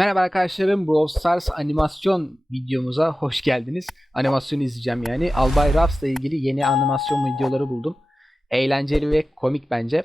Merhaba arkadaşlarım, Brawl Stars animasyon videomuza hoş geldiniz. Animasyon izleyeceğim yani. Albay Ruffs'la ilgili yeni animasyon videoları buldum. Eğlenceli ve komik bence.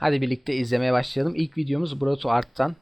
Hadi birlikte izlemeye başlayalım. İlk videomuz Broto Art'tan.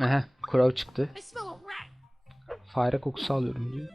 Aha, Crow çıktı. Fare kokusu alıyorum diyor.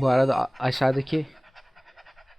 Bu arada aşağıdaki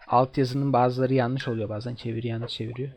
alt yazının bazıları yanlış oluyor bazen çeviri yanlış çeviriyor.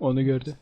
Onu gördü.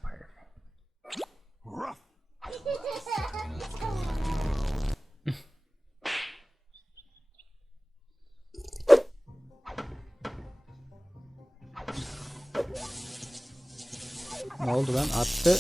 Ne oldu lan? Attı.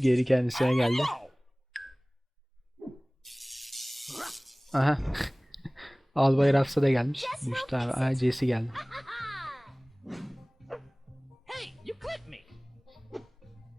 Geri kendisine geldi. Aha. Albay Rafsa da gelmiş. Düştü abi. Aha Jesse geldi.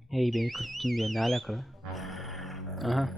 Hey beni kırptın diyor. Ne alakalı? Aha.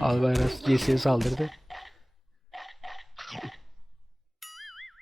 Albay Rafsa Jesse'ye saldırdı.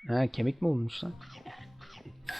Ha kemik mi olmuş lan?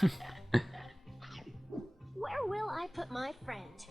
Where will I put my friend?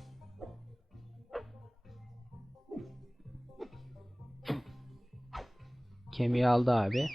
Kemiği aldı abi.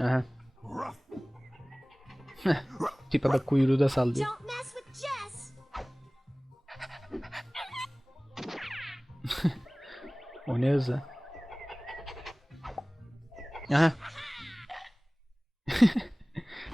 Aha. Tipe bak kuyruğu da sallıyor. O ne hızı? Aha.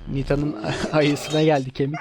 Nita'nın ayısına geldi kemik.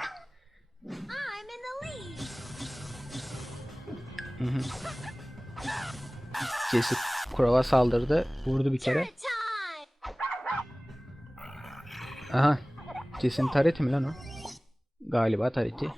I'm Crow'a saldırdı. Vurdu bir kere. Aha. Jesse'nin tareti mi lan o? Galiba tareti.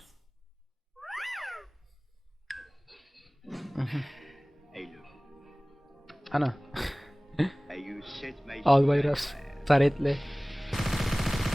Ana. Albay Ras. Taretle.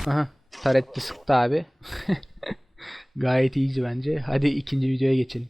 Aha. Taretli sıktı abi. Gayet iyice bence. Hadi ikinci videoya geçelim.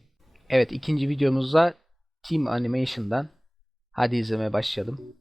Evet ikinci videomuzda Team Animation'dan. Hadi izlemeye başlayalım.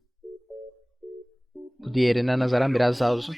Bu diğerine nazaran biraz daha uzun.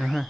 Aha.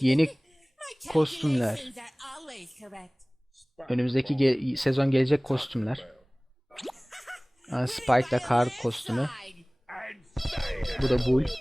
Yeni kostümler. Önümüzdeki ge- sezon gelecek kostümler. Spike'la kar kostümü. Bu da Bull.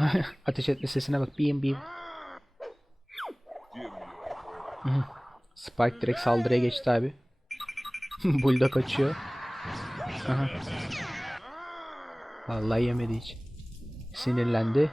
Ateş etme sesine bak. Bim bim. Spike direkt saldırıya geçti abi. Bull da kaçıyor. Aha. Vallahi yemedi hiç. Sinirlendi.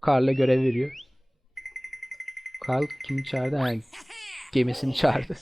Karl'a görev veriyor. Karl kimi çağırdı? Ha, gemisini çağırdı.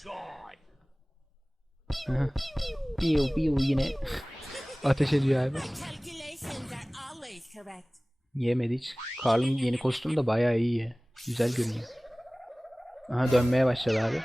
Biu biu yine ateş ediyor abi. Yemedi hiç. Karl'ın yeni kostümü de bayağı iyi. Güzel görünüyor. Aha dönmeye başladı abi.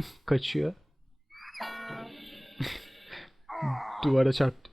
Kaçıyor. Duvara çarptı.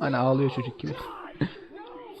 Hani ağlıyor çocuk gibi.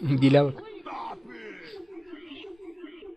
Dile bak.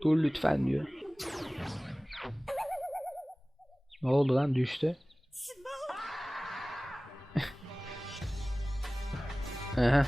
Dur lütfen diyor. Ne oldu lan düştü. Aha.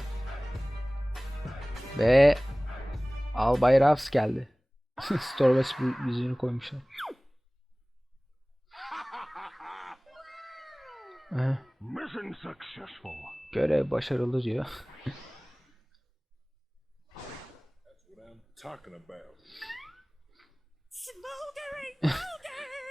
Ve Albay Ruffs geldi. Storbaç yüzünü koymuşlar. Aha. mission successful. Görev başarılı diyor.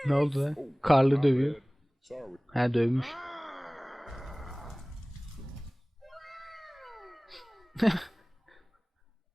Ne oldu lan? Karlı dövüyor. Ha dövmüş.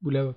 Bu bak.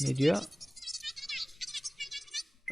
Ne diyor?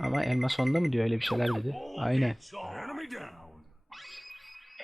Ama elma sonda mı diyor öyle bir şeyler dedi. Aynen.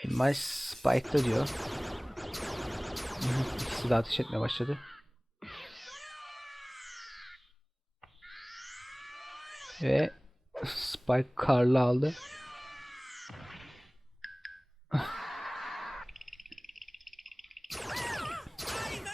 Elma Spike'da diyor. İkisi de ateş etmeye başladı. Ve Spike Karl'ı aldı.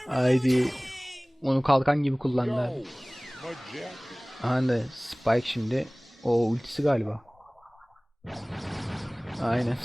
Haydi. Onu kalkan gibi kullandı da Spike şimdi. O ultisi galiba. Aynen.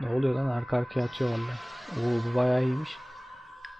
ne oluyor lan arka arkaya atıyor valla. Oo bu bayağı iyiymiş.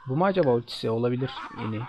Bu mu acaba ultisi? Olabilir yeni.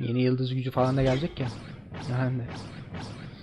Yeni yıldız gücü falan da gelecek ya. Yani.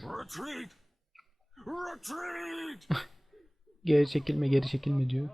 Retreat! Retreat! Geri çekilme geri çekilme diyor.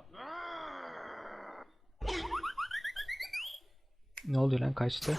Ne oluyor lan kaçtı?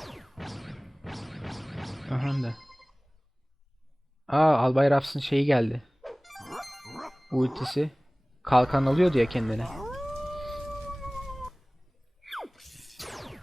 Aha da. Aa Albay Raps'ın şeyi geldi. Ultisi. Kalkan alıyordu ya kendine.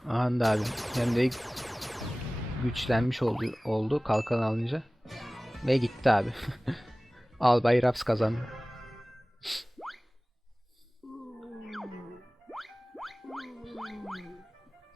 Aha abi. Hem de güçlenmiş oldu, oldu kalkan alınca. Ve gitti abi. Albay Raps kazandı.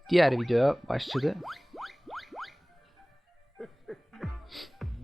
Diğer video başladı.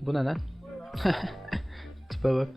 Bu ne lan? Tipe bak.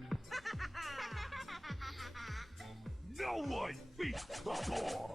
No one beats the ball!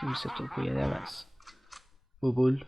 Kimse topu yenemez. Bubul.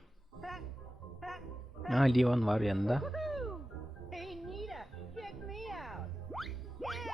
Ha Leon var yanında. Hey, Nita, check me out. Yeah,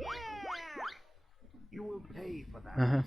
yeah. You will pay for that. Aha.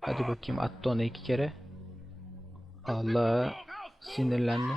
Hadi bakayım attı onu iki kere. Allah sinirlendi.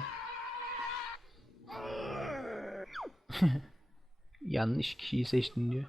Yanlış kişiyi seçtin diyor.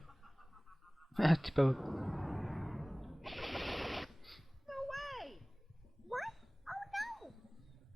Tipe bak.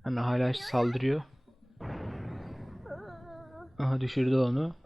Ana hala saldırıyor. Aha düşürdü onu.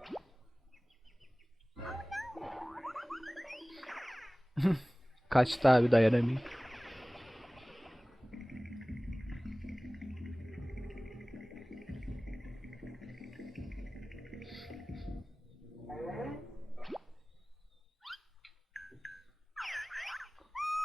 Kaçtı abi dayanamıyor.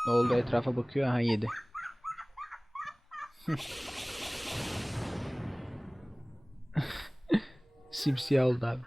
Ne oldu etrafa bakıyor. Aha yedi. Simsiyah oldu abi.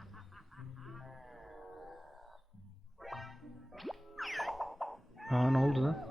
Aa ne oldu lan?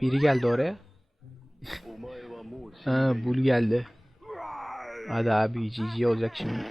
Biri geldi oraya. ha Bul geldi. Hadi abi GG olacak şimdi.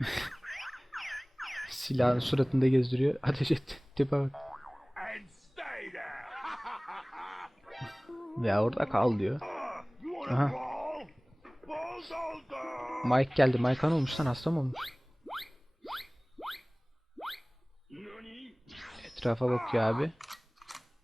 Silahın suratında gezdiriyor. Ateş et. Tipe bak. Ve orada kal diyor. Aha. Mike geldi. Mike ne olmuş lan hasta mı olmuş? Etrafa bakıyor abi.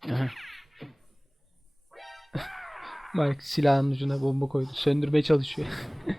Mike silahın ucuna bomba koydu. Söndürmeye çalışıyor.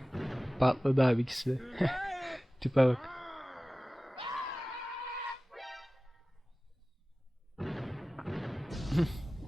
Patladı abi ikisi de. Tipe bak.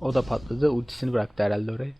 O da patladı. Ultisini bıraktı herhalde oraya.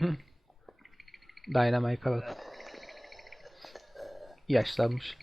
Dynamite'a bak. Yaşlanmış.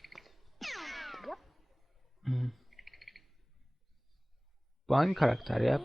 Hmm. Bu hangi karakter ya?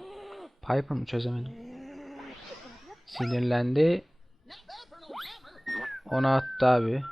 Piper mı çözemedim. Sinirlendi. Ona attı abi.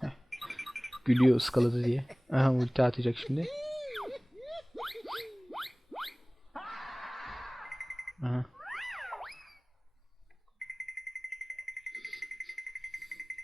Heh. Gülüyor ıskaladı diye. Aha ulti atacak şimdi. Aha.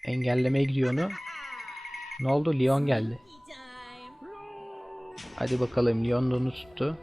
Engellemeye gidiyor onu. Ne oldu? Leon geldi. Hadi bakalım Leon da onu tuttu.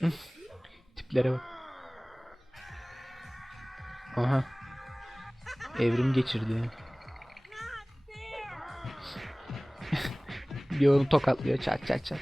Tiplere bak. Aha. Evrim geçirdi. Leon'u tokatlıyor çat çat çat.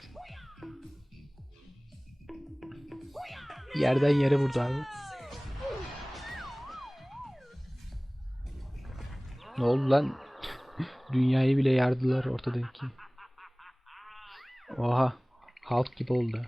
Yerden yere vurdu abi. Ne oldu lan? Dünyayı bile yardılar ortadaki. Oha. Halk gibi oldu.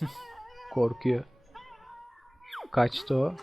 Korkuyor. Kaçtı o.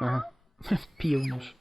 Aha. Piyolmuş.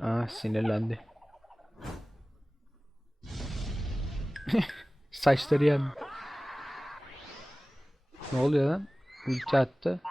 Aa sinirlendi. Saçları yan. Ne oluyor lan? Ulti attı.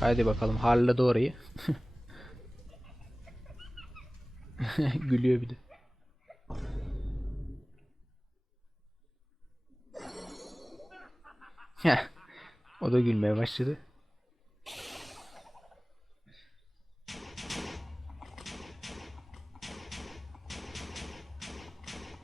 Hadi bakalım harladı orayı. Gülüyor bir de. O da gülmeye başladı.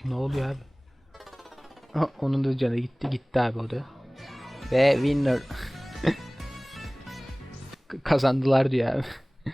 Ne oluyor abi? Onun da canı gitti gitti abi o da. Ve winner. Kazandılar diyor abi.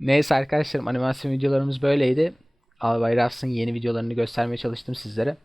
Neyse arkadaşlarım animasyon videolarımız böyleydi. Albay Rafs'ın yeni videolarını göstermeye çalıştım sizlere.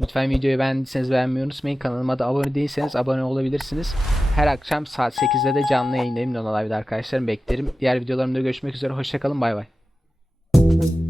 Lütfen videoyu beğendiyseniz beğenmeyi unutmayın. Kanalıma da abone değilseniz abone olabilirsiniz. Her akşam saat 8'de de canlı yayındayım Nona Live'da arkadaşlarım beklerim. Diğer videolarımda görüşmek üzere. Hoşçakalın bay bay.